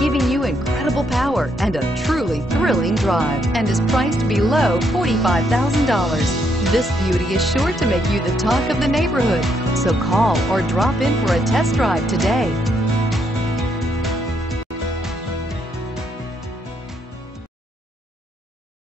giving you incredible power and a truly thrilling drive and is priced below $45,000. This beauty is sure to make you the talk of the neighborhood. So call or drop in for a test drive today.